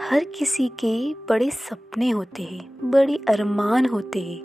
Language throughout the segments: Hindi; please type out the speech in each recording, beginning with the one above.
हर किसी के बड़े सपने होते हैं, बड़े अरमान होते हैं।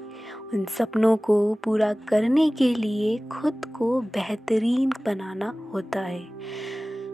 उन सपनों को पूरा करने के लिए खुद को बेहतरीन बनाना होता है।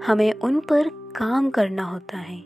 हमें उन पर काम करना होता है,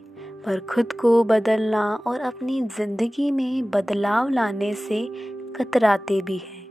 पर खुद को बदलना और अपनी ज़िंदगी में बदलाव लाने से कतराते भी हैं।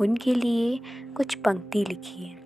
उनके लिए कुछ पंक्ति लिखी है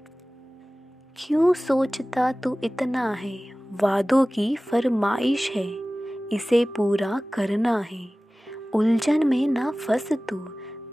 क्यों सोचता तू इतना है? वादों की फरमाइश है। इसे पूरा करना है। उलझन में ना फंस तू,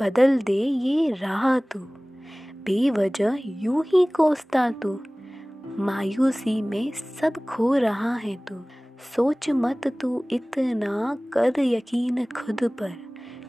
बदल दे ये राह तू। बेवजह यूँ ही कोसता तू। मायूसी में सब खो रहा है तू। सोच मत तू इतना कर यकीन खुद पर।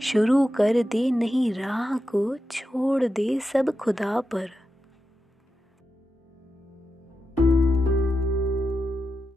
शुरू कर दे नहीं राह को, छोड़ दे सब खुदा पर।